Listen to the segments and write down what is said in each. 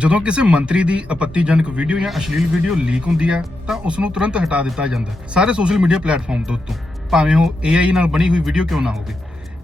ਜਦੋਂ ਕਿਸੇ ਮੰਤਰੀ ਦੀ ਆਪੱਤੀਜਨਕ ਵੀਡੀਓ ਜਾਂ ਅਸ਼ਲੀਲ ਵੀਡੀਓ ਲੀਕ ਹੁੰਦੀ ਹੈ, ਤਾਂ ਉਸ ਨੂੰ ਤੁਰੰਤ ਹਟਾ ਦਿੱਤਾ ਜਾਂਦਾ ਹੈ। ਸਾਰੇ ਸੋਸ਼ਲ ਮੀਡੀਆ ਪਲੇਟਫਾਰਮ ਤੋਂ ਉੱਤੋਂ। ਭਾਵੇਂ ਉਹ AI ਨਾਲ ਬਣੀ ਹੋਈ ਵੀਡੀਓ ਕਿਉਂ ਨਾ ਹੋਵੇ।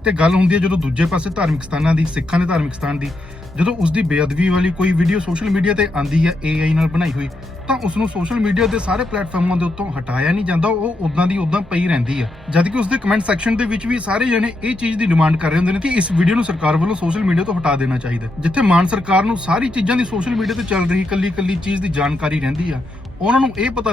ਤੇ ਗੱਲ ਹੁੰਦੀ ਹੈ ਜਦੋਂ ਦੂਜੇ ਪਾਸੇ ਧਾਰਮਿਕ ਸਥਾਨਾਂ ਦੀ, ਸਿੱਖਾਂ ਦੇ ਧਾਰਮਿਕ ਸਥਾਨ ਦੀ, ਜਦੋਂ ਉਸ ਦੀ ਬੇਅਦਬੀ ਵਾਲੀ ਕੋਈ ਵੀਡੀਓ ਸੋਸ਼ਲ ਮੀਡੀਆ ਤੇ ਆਂਦੀ ਹੈ AI ਨਾਲ ਬਣਾਈ ਹੋਈ, ਤਾਂ ਉਸ ਨੂੰ ਸੋਸ਼ਲ ਮੀਡੀਆ ਦੇ ਸਾਰੇ ਪਲੇਟਫਾਰਮਾਂ ਦੇ ਉੱਤੋਂ ਹਟਾਇਆ ਨਹੀਂ ਜਾਂਦਾ, ਉਹ ਉਦਾਂ ਦੀ ਉਦਾਂ ਪਈ ਰਹਿੰਦੀ ਹੈ ਜਦ ਕਿ ਉਸ ਦੇ ਕਮੈਂਟ ਸੈਕਸ਼ਨ ਦੇ ਵਿੱਚ ਵੀ ਸਾਰੇ ਜਣੇ ਇਹ ਚੀਜ਼ ਦੀ ਡਿਮਾਂਡ ਕਰ ਰਹੇ ਹੁੰਦੇ ਨੇ ਕਿ ਇਸ ਵੀਡੀਓ ਨੂੰ ਸਰਕਾਰ ਵੱਲੋਂ ਸੋਸ਼ਲ ਮੀਡੀਆ ਤੋਂ ਹਟਾ ਦੇਣਾ ਚਾਹੀਦਾ ਹੈ। ਜਿੱਥੇ ਮਾਨ ਸਰਕਾਰ ਨੂੰ ਸਾਰੀ ਚੀਜ਼ਾਂ ਦੀ ਸੋਸ਼ਲ ਮੀਡੀਆ ਤੇ ਚੱਲ ਰਹੀ ਕੱਲੀ ਕੱਲੀ ਚੀਜ਼ ਦੀ ਜਾਣਕਾਰੀ ਰਹਿੰਦੀ ਆ ਉਹਨਾਂ ਨੂੰ ਇਹ ਪਤਾ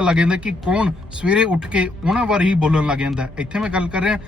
ਲੱਗ ਜਾਂਦਾ ਕਿ ਕੌਣ ਸਵੇਰੇ ਉੱਠ ਕੇ ਉਹਨਾਂ ਬਾਰੇ ਹੀ ਬੋਲਣ ਲੱਗ ਜਾਂਦਾ। ਇੱਥੇ ਮੈਂ ਗੱਲ ਕਰ ਰਿਹਾ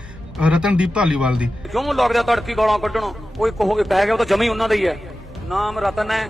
ਰਤਨਦੀਪ ਧਾਲੀਵਾਲ ਦੀ। ਕਿਉਂ ਲੱਗਦਾ ਤੜਕੀ ਗਾਲਾਂ ਕੱਢਣ? ਉਹ ਇੱਕ ਹੋ ਕੇ ਪੈ ਗਿਆ ਉਹ ਤਾਂ ਜਮੀ ਉਹਨਾਂ ਦਾ ਹੀ ਹੈ। ਨਾਮ ਰਤਨ ਹੈ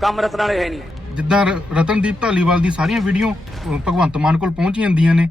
ਕੰਮ ਰਤਨ ਵਾਲੇ ਹੈ ਨਹੀਂ। ਜਿੱਦਾਂ ਰਤਨਦੀਪ ਧਾਲੀਵਾਲ ਦੀ ਸਾਰੀਆਂ ਵੀਡੀਓ ਭਗਵੰਤ ਮਾਨ ਕੋਲ ਪਹੁੰਚ ਜਾਂਦੀਆਂ ਨੇ।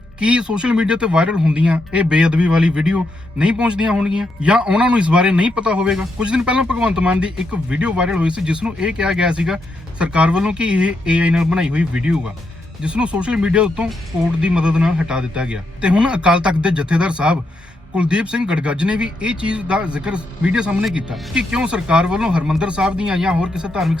ਕੀ ਸੋਸ਼ਲ ਮੀਡੀਆ ਤੇ ਵਾਇਰਲ ਹੁੰਦੀਆਂ, ਇਹ ਬੇਅਦਬੀ ਵਾਲੀ ਵੀਡੀਓ ਨਹੀਂ ਪਹੁੰਚਦੀਆਂ ਹੋਣਗੀਆਂ, ਜਾਂ ਉਹਨਾਂ ਨੂੰ ਇਸ ਬਾਰੇ ਨਹੀਂ ਪਤਾ ਹੋਵੇਗਾ? ਕੁਝ ਦਿਨ ਪਹਿਲਾਂ ਭਗਵੰਤ ਮਾਨ ਦੀ ਇੱਕ ਵੀਡੀਓ ਵਾਇਰਲ ਹੋਈ ਸੀ ਜਿਸ ਨੂੰ ਇਹ ਕਿਹਾ ਗਿਆ ਸੀਗਾ, ਸਰਕਾਰ ਵੱਲੋਂ ਕਿ ਇਹ AI ਨਾਲ ਬਣਾਈ ਹੋਈ ਵੀਡੀਓ ਆ? ਜਿਸ ਨੂੰ ਸੋਸ਼ਲ ਮੀਡੀਆ ਉੱਤੋਂ ਕੋਰਟ ਦੀ ਮਦਦ ਨਾਲ ਹਟਾ ਦਿੱਤਾ ਗਿਆ। ਤੇ ਹੁਣ ਅਕਾਲ ਤਖਤ ਦੇ ਜਥੇਦਾਰ ਸਾਹਿਬ ਕੁਲਦੀਪ ਸਿੰਘ ਗੜਗੱਜ ਨੇ ਵੀ ਇਹ ਚੀਜ਼ ਦਾ ਜ਼ਿਕਰ ਮੀਡੀਆ ਸਾਹਮਣੇ ਕੀਤਾ ਕਿ ਕਿਉਂ ਸਰਕਾਰ ਵੱਲੋਂ ਹਰਮੰਦਰ ਸਾਹਿਬ ਦੀਆਂ ਜਾਂ ਹੋਰ ਕਿਸੇ ਧਾਰਮਿਕ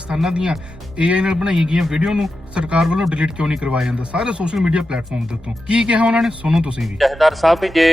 ਸਥਾਨਾਂ ਦੀਆਂ AI ਨਾਲ ਬਣਾਈਆਂ ਗਈਆਂ ਵੀਡੀਓ ਨੂੰ ਸਰਕਾਰ ਵੱਲੋਂ ਡਿਲੀਟ ਕਿਉਂ ਨਹੀਂ ਕਰਵਾਇਆ ਜਾਂਦਾ? ਸਾਰੇ ਸੋਸ਼ਲ ਮੀਡੀਆ ਪਲੇਟਫਾਰਮ ਦੇ ਉੱਤੋਂ। ਕੀ ਕਿਹਾ ਉਹਨਾਂ ਨੇ? ਸੁਣੋ ਤੁਸੀਂ ਵੀ। ਜਥੇਦਾਰ ਸਾਹਿਬ ਵੀ ਜੇ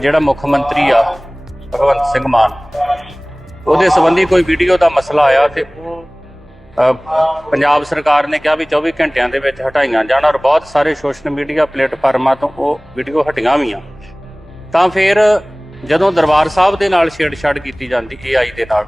ਜਿਹੜਾ ਮੁੱਖ ਮੰਤਰੀ ਆ, ਭਗਵੰਤ ਸਿੰਘ ਮਾਨ, ਉਹਦੇ ਸੰਬੰਧੀ ਕੋਈ ਵੀਡੀਓ ਦਾ ਮਸਲਾ ਆਇਆ ਤੇ ਉਹ ਪੰਜਾਬ ਸਰਕਾਰ ਨੇ ਕਿਹਾ ਵੀ 24 ਘੰਟਿਆਂ ਦੇ ਵਿੱਚ ਹਟਾਈਆਂ ਜਾਣ ਔਰ ਬਹੁਤ ਸਾਰੇ ਸੋਸ਼ਲ ਮੀਡੀਆ ਪਲੇਟਫਾਰਮਾਂ ਤੋਂ ਉਹ ਵੀਡੀਓ ਹਟੀਆਂ ਵੀ ਆ ਤਾਂ ਫਿਰ ਜਦੋਂ ਦਰਬਾਰ ਸਾਹਿਬ ਦੇ ਨਾਲ ਛੇੜਛਾੜ ਕੀਤੀ ਜਾਂਦੀ AI ਦੇ ਨਾਲ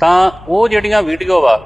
ਤਾਂ ਉਹ ਜਿਹੜੀਆਂ ਵੀਡੀਓ ਵਾ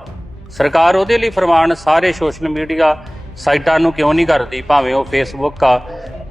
ਸਰਕਾਰ ਉਹਦੇ ਲਈ ਫਰਮਾਨ ਸਾਰੇ ਸੋਸ਼ਲ ਮੀਡੀਆ ਸਾਈਟਾਂ ਨੂੰ ਕਿਉਂ ਨਹੀਂ ਕਰਦੀ? ਭਾਵੇਂ ਉਹ ਫੇਸਬੁੱਕ ਆ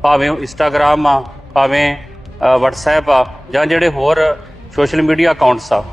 ਭਾਵੇਂ ਉਹ ਇੰਸਟਾਗ੍ਰam ਆ ਭਾਵੇਂ ਅ, WhatsApp ਆ ਜਾਂ ਜਿਹੜੇ ਹੋਰ ਸੋਸ਼ਲ ਮੀਡੀਆ ਅਕਾਊਂਟਸ ਆ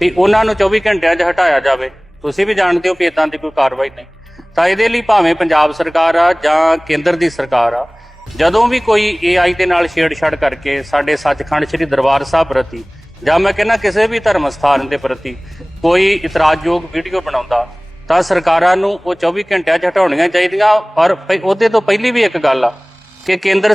ਵੀ ਉਹਨਾਂ ਨੂੰ 24 ਘੰਟਿਆਂ 'ਚ ਹਟਾਇਆ ਜਾਵੇ। ਤੁਸੀਂ ਵੀ ਜਾਣਦੇ ਹੋ ਕਿ ਇਦਾਂ ਦੀ ਕੋਈ ਕਾਰਵਾਈ ਨਹੀਂ। ਤਾਂ ਇਹਦੇ ਲਈ ਭਾਵੇਂ ਪੰਜਾਬ ਸਰਕਾਰ ਆ ਜਾਂ ਕੇਂਦਰ ਦੀ ਸਰਕਾਰ ਆ ਜਦੋਂ ਵੀ ਕੋਈ AI ਦੇ ਨਾਲ ਛੇੜਛਾੜ ਕਰਕੇ ਸਾਡੇ ਸੱਚਖੰਡ ਸ੍ਰੀ ਦਰਬਾਰ ਸਾਹਿਬ ਪ੍ਰਤੀ ਜਾਂ ਮੈਂ ਕਹਿੰਦਾ ਕਿਸੇ ਵੀ ਧਰਮ ਸਥਾਨ ਦੇ ਪ੍ਰਤੀ ਕੋਈ ਇਤਰਾਜ਼ਯੋਗ ਵੀਡੀਓ ਬਣਾਉਂਦਾ, ਤਾਂ ਸਰਕਾਰਾਂ ਨੂੰ ਉਹ 24 ਘੰਟਿਆਂ 'ਚ ਹਟਾਉਣੀਆਂ ਚਾਹੀਦੀਆਂ। ਔਰ ਉਹਦੇ ਤੋਂ ਪਹਿਲੀ ਵੀ ਇੱਕ ਗੱਲ ਆ ਕਿ ਕੇਂਦਰ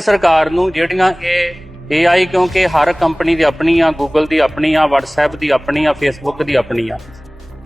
ਸਰਕਾਰ ਨੂੰ ਜਿਹੜੀਆਂ ਇਹ AI ਕਿਉਂਕਿ ਹਰ ਕੰਪਨੀ ਦੀ ਆਪਣੀ ਆ ਗੂਗਲ ਦੀ ਆਪਣੀ ਆ, WhatsApp ਦੀ ਆਪਣੀ ਆ, Facebook ਦੀ ਆਪਣੀ ਆ,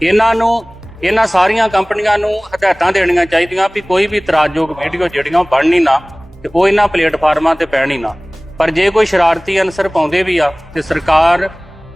ਇਹਨਾਂ ਨੂੰ, ਇਹਨਾਂ ਸਾਰੀਆਂ ਕੰਪਨੀਆਂ ਨੂੰ ਹਦਾਇਤਾਂ ਦੇਣੀਆਂ ਚਾਹੀਦੀਆਂ ਵੀ ਕੋਈ ਵੀ ਇਤਰਾਜ਼ਯੋਗ ਵੀਡੀਓ ਜਿਹੜੀਆਂ ਉਹ ਬਣਨੀ ਨਾ। ਤੇ ਉਹ ਇਹਨਾਂ ਪਲੇਟਫਾਰਮਾਂ ਤੇ ਪੈਣ ਹੀ ਨਾ। ਪਰ ਜੇ ਕੋਈ ਸ਼ਰਾਰਤੀ ਅਨਸਰ ਪਾਉਂਦੇ ਵੀ ਆ ਤੇ ਸਰਕਾਰ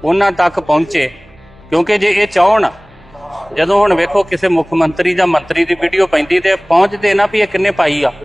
ਉਹਨਾਂ ਤੱਕ ਪਹੁੰਚੇ, ਕਿਉਂਕਿ ਜੇ ਇਹ ਚਾਹਣ, ਜਦੋਂ ਹੁਣ ਵੇਖੋ ਕਿਸੇ ਮੁੱਖ ਮੰਤਰੀ ਜਾਂ ਮੰਤਰੀ ਦੀ ਵੀਡੀਓ ਪੈਂਦੀ ਤੇ ਪਹੁੰਚਦੇ ਨਾ ਵੀ ਇਹ ਕਿੰਨੇ ਪਾਈ ਆ।